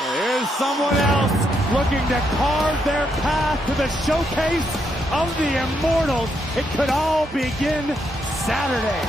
Here's someone else looking to carve their path to the showcase of the Immortals. It could all begin Saturday.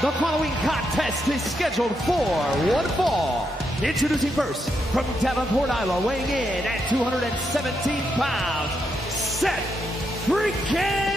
The following contest is scheduled for one fall. Introducing first from Davenport, Iowa, weighing in at 217 pounds, Seth freaking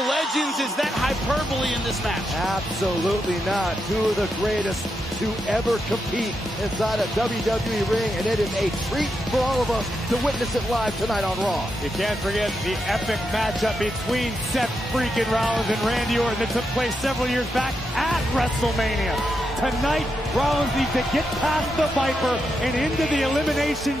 legends. Is that hyperbole in this match? Absolutely not. Two of the greatest to ever compete inside a WWE ring, and it is a treat for all of us to witness it live tonight on Raw. You can't forget the epic matchup between Seth freaking Rollins and Randy Orton that took place several years back at WrestleMania. Tonight, Rollins needs to get past the Viper and into the Elimination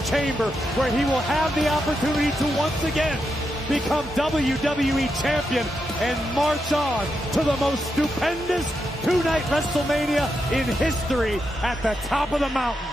Chamber where he will have the opportunity to once again become WWE Champion and march on to the most stupendous two-night WrestleMania in history at the top of the mountain.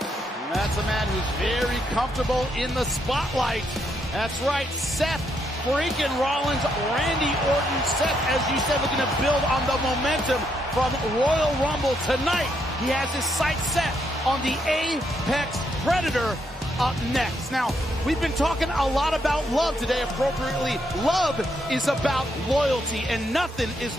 And that's a man who's very comfortable in the spotlight. That's right, Seth freaking Rollins, Randy Orton. Seth, as you said, looking to build on the momentum from Royal Rumble tonight. He has his sights set on the Apex Predator up next. Now, we've been talking a lot about love today appropriately. Love is about loyalty, and nothing is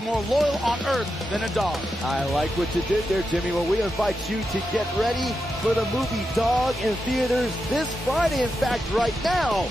more loyal on earth than a dog. I like what you did there, Jimmy. Well, we invite you to get ready for the movie Dog in theaters this Friday. In fact, right now,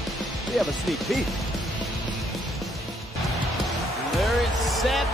we have a sneak peek. There is Seth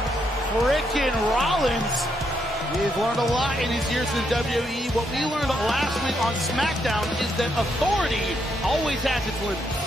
frickin' Rollins. He's learned a lot in his years in WWE. What we learned last week on SmackDown is that authority always has its limits.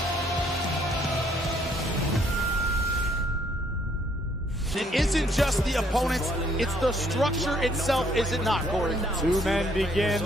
It isn't just the opponents, it's the structure itself, is it not, Corey? Two men begin,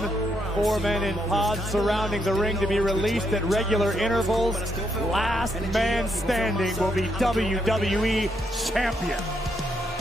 four men in pods surrounding the ring to be released at regular intervals. Last man standing will be WWE Champion.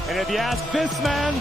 And if you ask this man,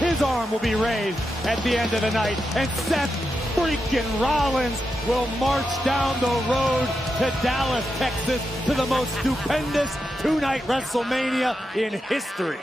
his arm will be raised at the end of the night. And Seth freaking Rollins will march down the road to Dallas, Texas to the most stupendous two-night WrestleMania in history.